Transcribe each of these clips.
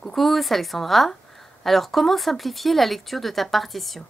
Coucou, c'est Alexandra. Alors, comment simplifier la lecture de ta partition?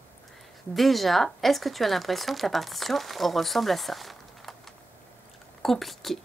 Déjà, est-ce que tu as l'impression que ta partition ressemble à ça? Compliqué.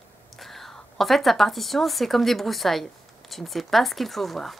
En fait, ta partition, c'est comme des broussailles. Tu ne sais pas ce qu'il faut voir.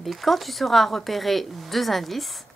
Mais quand tu sauras repérer deux indices,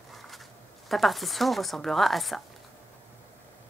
ta partition ressemblera à ça.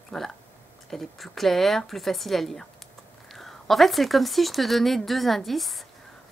Voilà. Elle est plus claire, plus facile à lire. En fait, c'est comme si je te donnais deux indices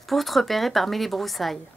pour te repérer parmi les broussailles.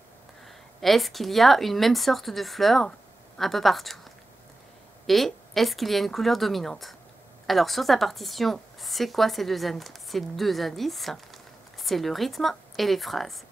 Est-ce qu'il y a une même sorte de fleur un peu partout? Et est-ce qu'il y a une couleur dominante? Alors sur ta partition, c'est quoi ces deux, ces deux indices? C'est le rythme et les phrases.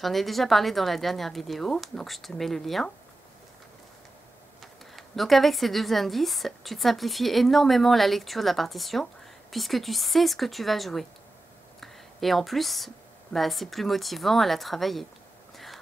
J'en ai déjà parlé dans la dernière vidéo, donc je te mets le lien. Donc avec ces deux indices, tu te simplifies énormément la lecture de la partition puisque tu sais ce que tu vas jouer. Et en plus, bah, c'est plus motivant à la travailler.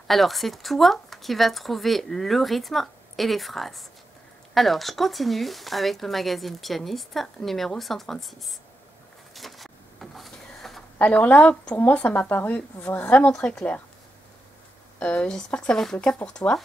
Alors c'est toi qui vas trouver le rythme et les phrases. Alors je continue avec le magazine Pianiste numéro 136. Alors là, pour moi, ça m'a paru vraiment très clair. Euh, j'espère que ça va être le cas pour toi.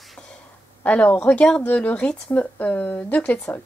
Alors, regarde le rythme euh, de clé de sol.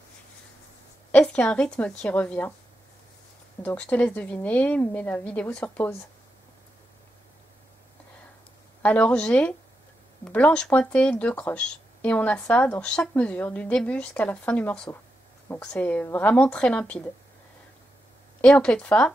Est-ce qu'il y a un rythme qui revient? Donc, je te laisse deviner, mais la vidéo sur pause. Alors, j'ai blanche pointée, deux croches. Et on a ça dans chaque mesure, du début jusqu'à la fin du morceau. Donc, c'est vraiment très limpide. Et en clé de Fa,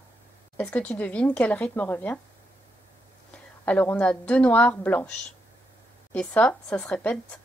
est-ce que tu devines quel rythme revient? Alors, on a deux noires blanches. Et ça, ça se répète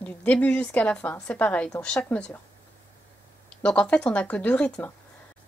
du début jusqu'à la fin. C'est pareil, dans chaque mesure. Donc en fait, on n'a que deux rythmes.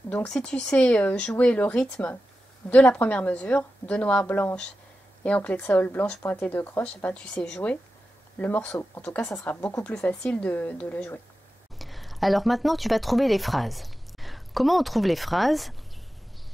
Donc si tu sais euh, jouer le rythme de la première mesure, de noir blanche et en clé de sol blanche pointée de croche, eh ben, tu sais jouer le morceau. En tout cas, ça sera beaucoup plus facile de, de le jouer. Alors maintenant, tu vas trouver les phrases. Comment on trouve les phrases?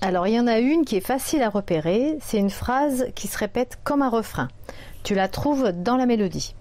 Alors il y en a une qui est facile à repérer, c'est une phrase qui se répète comme un refrain. Tu la trouves dans la mélodie.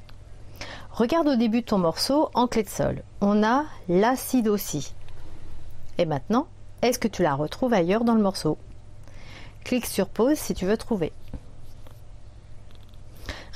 Regarde au début de ton morceau en clé de sol. On a la si do si. Et maintenant, est-ce que tu la retrouves ailleurs dans le morceau? Clique sur pause si tu veux trouver.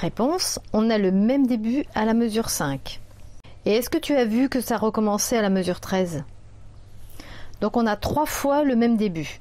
Réponse, on a le même début à la mesure 5. Et est-ce que tu as vu que ça recommençait à la mesure 13 Donc on a trois fois le même début.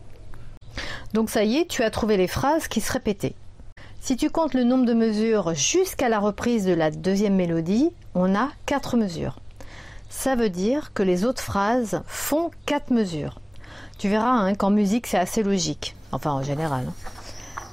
Donc ça y est, tu as trouvé les phrases qui se répétaient. Si tu comptes le nombre de mesures jusqu'à la reprise de la deuxième mélodie, on a 4 mesures. Ça veut dire que les autres phrases font 4 mesures. Tu verras hein, qu'en musique c'est assez logique, enfin en général.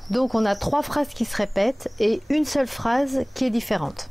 Donc on a trois phrases qui se répètent et une seule phrase qui est différente.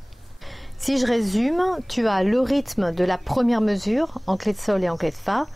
Si je résume, tu as le rythme de la première mesure en clé de sol et en clé de fa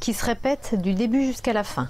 qui se répète du début jusqu'à la fin.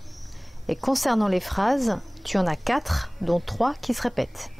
Et concernant les phrases, tu en as 4, dont 3 qui se répètent.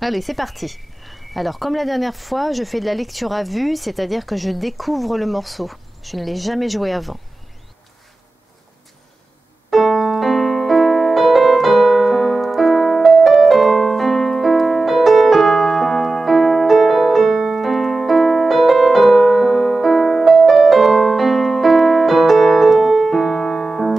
Allez, c'est parti. Alors, comme la dernière fois, je fais de la lecture à vue, c'est-à-dire que je découvre le morceau. Je ne l'ai jamais joué avant.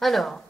Alors.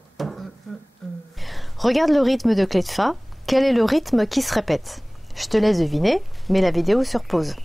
Regarde le rythme de clé de Fa. Quel est le rythme qui se répète? Je te laisse deviner, mais la vidéo sur pause.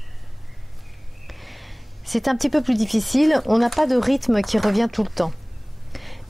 C'est un petit peu plus difficile, on n'a pas de rythme qui revient tout le temps.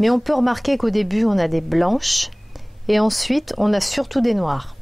Mais on peut remarquer qu'au début on a des blanches et ensuite on a surtout des noirs.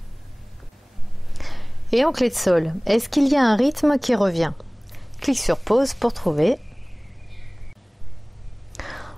Et en clé de sol, est-ce qu'il y a un rythme qui revient? Clique sur pause pour trouver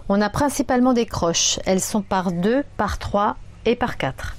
On a principalement des croches. Elles sont par 2, par 3 et par 4.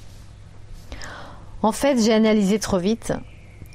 En fait, j'ai analysé trop vite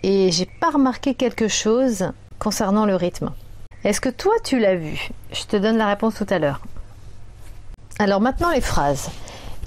et j'ai pas remarqué quelque chose concernant le rythme. Est-ce que toi tu l'as vu? Je te donne la réponse tout à l'heure. Alors maintenant les phrases.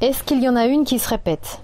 Est-ce qu'il y en a une qui se répète?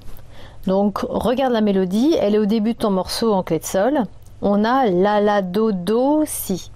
Donc regarde la mélodie, elle est au début de ton morceau en clé de sol. On a la la do do si.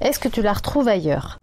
Est-ce que tu la retrouves ailleurs?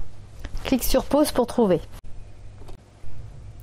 Clique sur pause pour trouver.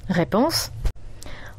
Réponse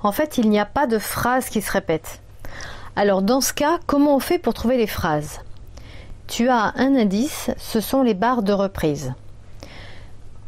En fait, il n'y a pas de phrase qui se répète. Alors dans ce cas, comment on fait pour trouver les phrases? Tu as un indice, ce sont les barres de reprise.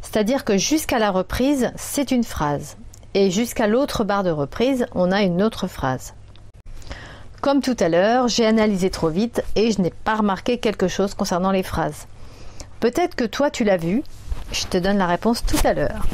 C'est-à-dire que jusqu'à la reprise, c'est une phrase. Et jusqu'à l'autre barre de reprise, on a une autre phrase. Comme tout à l'heure, j'ai analysé trop vite et je n'ai pas remarqué quelque chose concernant les phrases. Peut-être que toi tu l'as vu, je te donne la réponse tout à l'heure.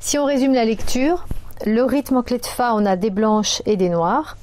Si on résume la lecture, le rythme en clé de Fa, on a des blanches et des noires,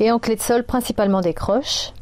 et en clé de Sol principalement des croches.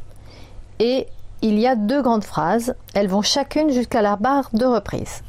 Et il y a deux grandes phrases, elles vont chacune jusqu'à la barre de reprise.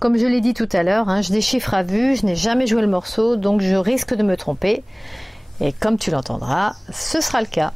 Comme je l'ai dit tout à l'heure, hein, je déchiffre à vue, je n'ai jamais joué le morceau, donc je risque de me tromper. Et comme tu l'entendras, ce sera le cas.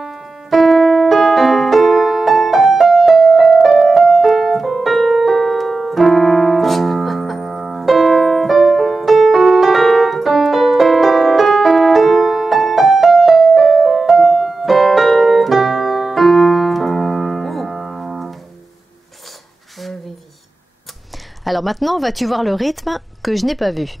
Alors maintenant, vas-tu voir le rythme que je n'ai pas vu?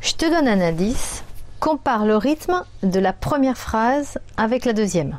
Je te donne un indice. Compare le rythme de la première phrase avec la deuxième.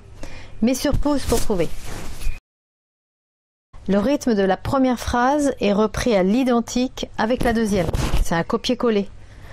Mets sur pause pour trouver. Le rythme de la première phrase est repris à l'identique avec la deuxième. C'est un copier-coller.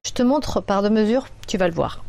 Je te montre par deux mesures, tu vas le voir.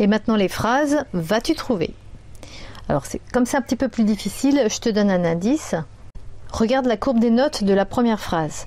Et maintenant les phrases, vas-tu trouver? Alors, comme c'est un petit peu plus difficile, je te donne un indice. Regarde la courbe des notes de la première phrase.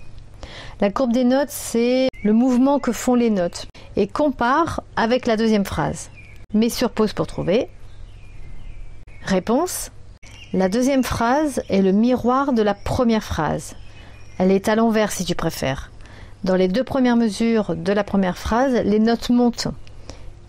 La courbe des notes, c'est le mouvement que font les notes. Et compare avec la deuxième phrase. Mets sur pause pour trouver. Réponse. La deuxième phrase est le miroir de la première phrase. Elle est à l'envers si tu préfères. Dans les deux premières mesures de la première phrase, les notes montent.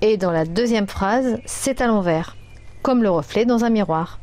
Et dans la deuxième phrase, c'est à l'envers comme le reflet dans un miroir.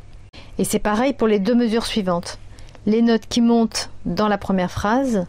Et c'est pareil pour les deux mesures suivantes. Les notes qui montent dans la première phrase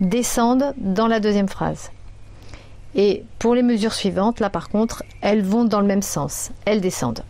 descendent dans la deuxième phrase. Et pour les mesures suivantes, là par contre, elles vont dans le même sens, elles descendent.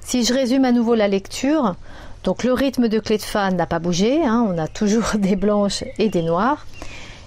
Si je résume à nouveau la lecture, donc le rythme de clé de Fa n'a pas bougé, hein, on a toujours des blanches et des noires.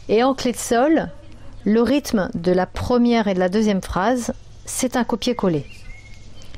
Et en clé de Sol, le rythme de la première et de la deuxième phrase, c'est un copier-coller.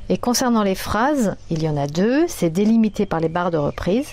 Et concernant les phrases, il y en a deux, c'est délimité par les barres de reprise.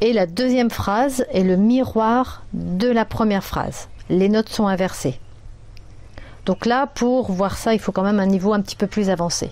Et la deuxième phrase est le miroir de la première phrase. Les notes sont inversées. Donc là, pour voir ça, il faut quand même un niveau un petit peu plus avancé.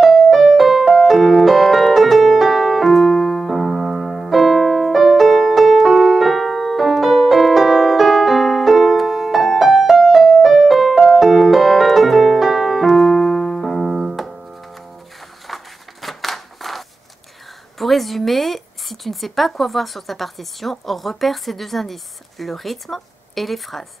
Pour résumer, si tu ne sais pas quoi voir sur ta partition, repère ces deux indices, le rythme et les phrases.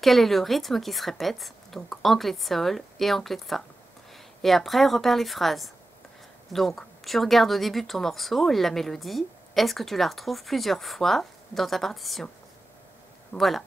Quel est le rythme qui se répète, donc en clé de sol et en clé de fa? Et après, repère les phrases. Donc, tu regardes au début de ton morceau la mélodie. Est-ce que tu la retrouves plusieurs fois dans ta partition? Voilà.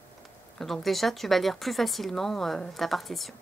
Donc déjà, tu vas lire plus facilement euh, ta partition.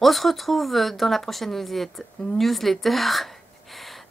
On se retrouve dans la prochaine newsletter.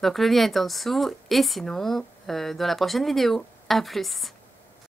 Donc le lien est en dessous. Et sinon, euh, dans la prochaine vidéo. A plus